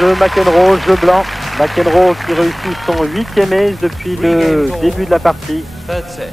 Les jeux McEnroe, jeu blanc. McEnroe qui réussit son huitième ace depuis le début de la partie. Third set.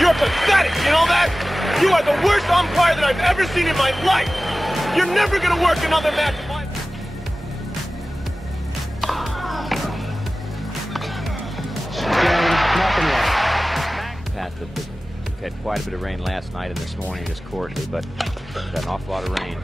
You're pathetic, you know that? You are the worst umpire that I've ever seen in my life. You're never gonna work another match. of mine. Path that that had quite a bit of rain last night and this morning is Courtney, but got an awful lot of rain.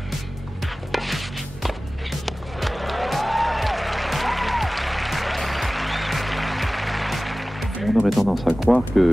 On aurait tendance à croire que.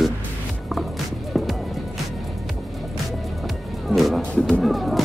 Voilà, c'est donné ça.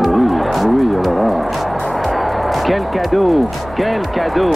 Mais oui, mais oui, oh là là. Quel cadeau Quel cadeau.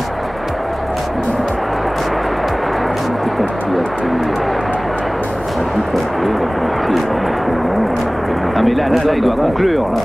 Ah mais là, là, là, il doit conclure. Là.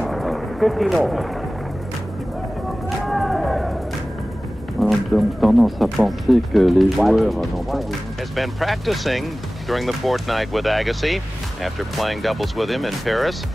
On donc tendance à penser que les joueurs n'ont pas has been practicing during the fortnight with Agassi after playing doubles with him in Paris.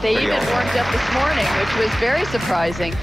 They even warmed up this morning, which was very surprising.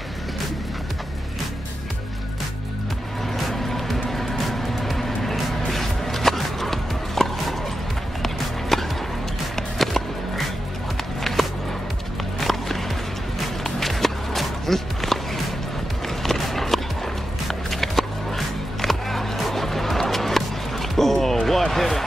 What hitting.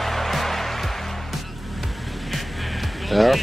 Well,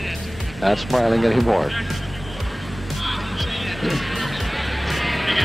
not smiling anymore.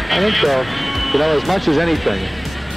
I think, so. you know, as much as anything,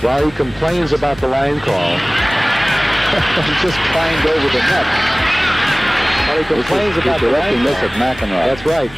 while he complains about the line call, he just climbed over the net. While he complains about the line call. That's right.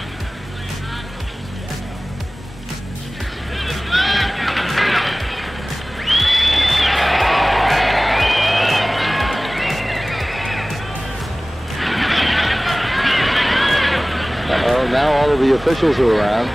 Officials are around.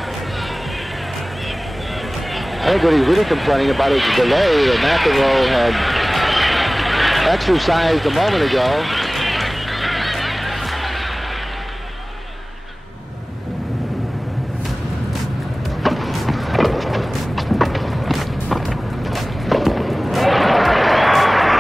I think what he's really complaining about is the delay that McEnroe had exercised a moment ago.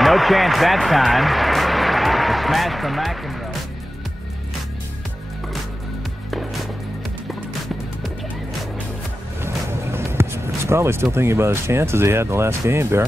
No chance that time. A smash from McEnroe. Probably still thinking about his chances he had in the last game, Bear. A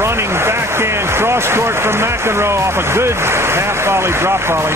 running backhand cross court from McEnroe off a good half volley, drop volley.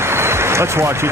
Let's watch it.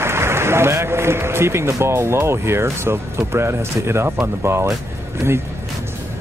Mac keeping the ball low here, so so Brad has to hit up on the volley, and he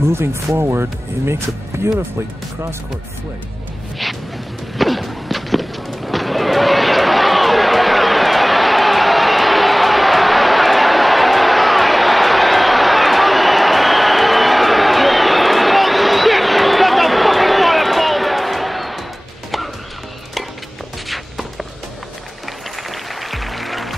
moving forward. He makes a beautifully cross court flick.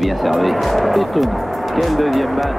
Bien servi. Étonnant. Quel deuxième balle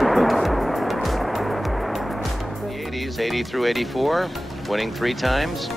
Étonnant. The 80s, 80 through 84, winning three times.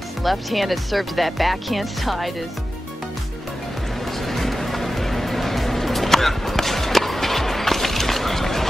His left-handed serve to that backhand side is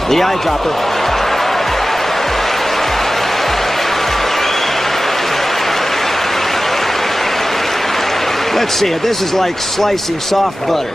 The eyedropper. Let's see it. This is like slicing soft butter.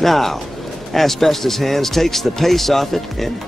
Now, Asbestos Hands takes the pace off it and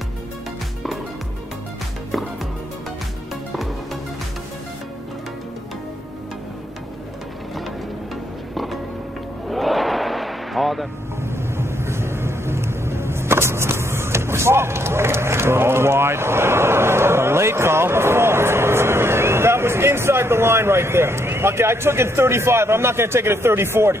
wide. A late call. That was inside the line right there. Okay, I took it 35. I'm not going to take it at 30 40.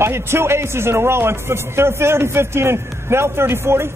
I hit two aces in a row on 30 15 and now 30 40.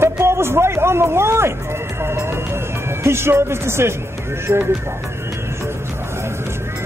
That ball was right on the line. He's sure of his decision. sure of your call.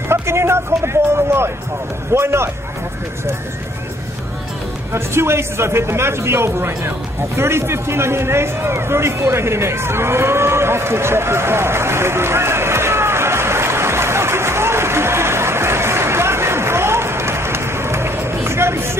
How can you not call the ball on the line? Why not? That's two aces I've hit. The match would be over right now. 30 15, I hit an ace. 30 40, I hit an ace. Have to accept your call.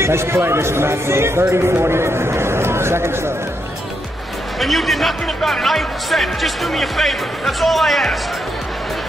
Nice play, Mr. Matthew. 30 40. Second serve. And you did nothing about it. I said, just do me a favor. That's all I ask.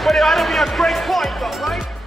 But I don't be a great point, though, right?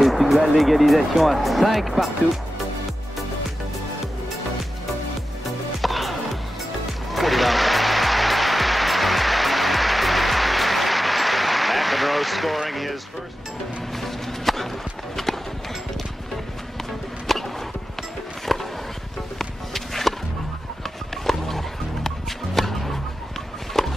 C'est une balle d'égalisation à 5 partout.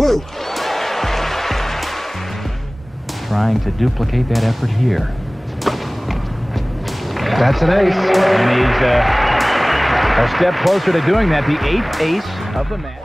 Woo! Trying to duplicate that effort here. That's an ace. And he's uh, a step closer to doing that. The eighth ace of the match.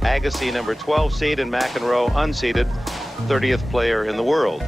Agassi, number 12 seed, and McEnroe, unseeded, 30th player in the world.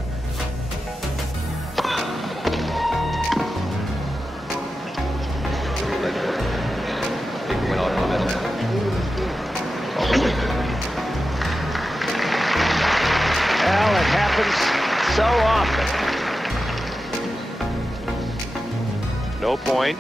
No point.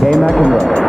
Game McEnroe.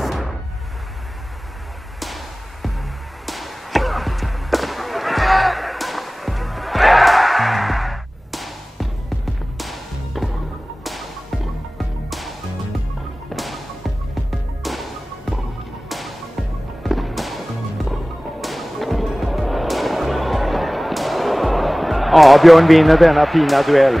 Ja, Björn vinner denna fina duell.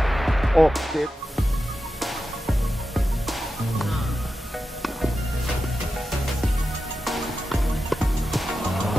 Och det...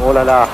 Oh là là.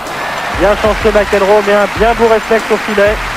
Bien chanceux McEnroe, mais un bien beau réflexe au filet.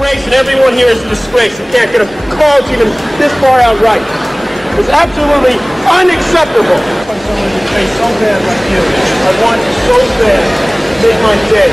Disgrace, and everyone here is a disgrace. You can't get a call to even this far out right. It's absolutely unacceptable. I want someone to play so bad like you. I want you so bad. Make my day.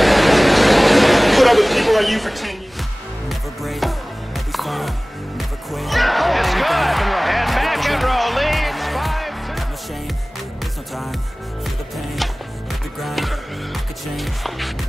Put up with people like you for 10 years. Never break, always fall, never quit. It's good. And McEnroe leads 5 I'm ashamed, there's no time. Feel the pain, hit the grind. I could change,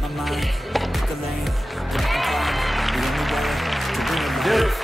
my mind, pick a lane. Up life.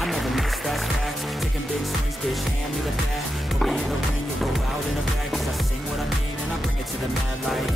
I never miss, that's fact. Taking big swings, bitch, hand me the bat. Put me in the ring, you go out in a bag. Cause I sing what I mean and I bring it to the mad light.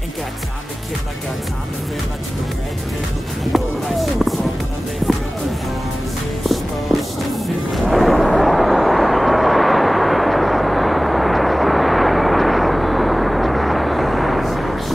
Ain't got time to kill, I got time to feel. I took a red pill. I know life's short, so I wanna live real. But how's it supposed to feel.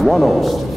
One all.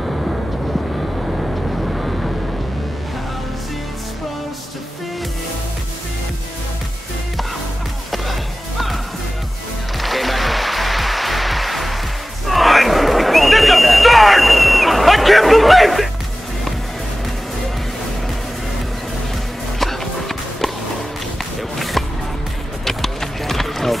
That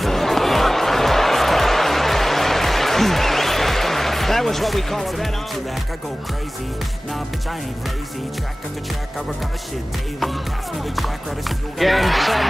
was what we call a red Like I go crazy, nah bitch I ain't lazy Track after track, I work on the shit daily Pass me the track, right as fuel Game, set,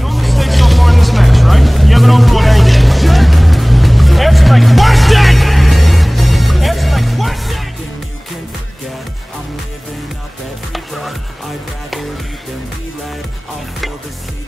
No mistake so far in this match, right? You have an overall rating. Answer my question! Answer my question! you can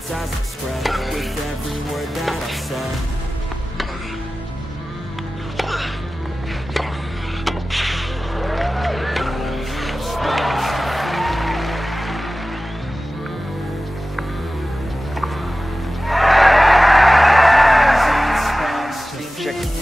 the seats as spread With every word that I said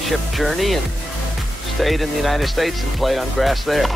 ship journey and stayed in the United States and played on grass there.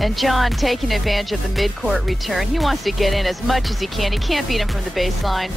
And John taking advantage of the mid-court return. He wants to get in as much as he can. He can't beat him from the baseline.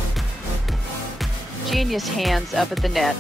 Genius hands up at the net.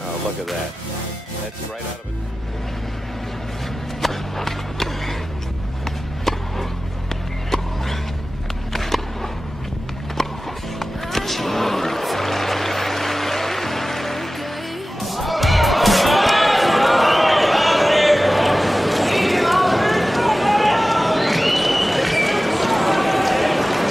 Oh, look at that. That's right out of it.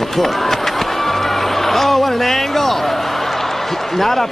McCoy. Oh, what an angle! Not a.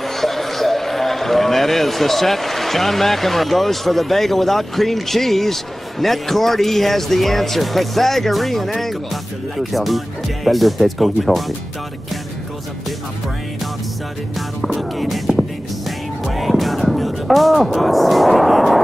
And that is the set. John McEnroe goes for the bagel without cream cheese. Net court, he has the answer. Pythagorean angle. Au balle de 7 pour Guy Forget. Thought of chemicals up in my brain All of a sudden I don't look at anything the same way Gotta build up Oh.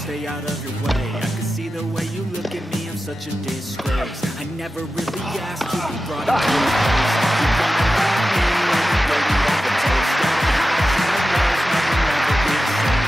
Thoughts sitting in an ashtray I'm sorry that I'm so inconvenient, okay Just let me be me and I'll stay out of your way. I can see the way you look at me, I'm such a disgrace. I never really asked to be brought up to this place. You wanna love me and you baby like a taste. Getting highs and the lows, never, never be the same.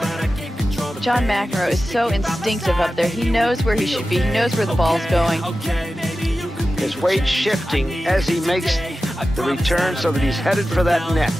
But I can't control the John McEnroe is so instinctive up there. He knows where he should be. He knows where the ball's going. His weight shifting as he makes the return so that he's headed for that net.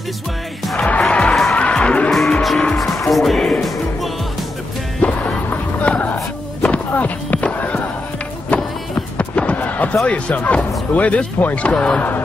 I'll tell you something. The way this point's going,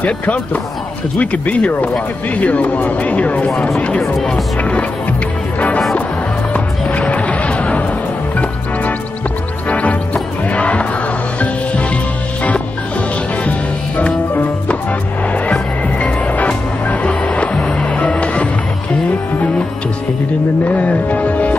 get comfortable. Because we could be here a while. We could be here a while. Be here a while. Be here a while. Just hit it in the net.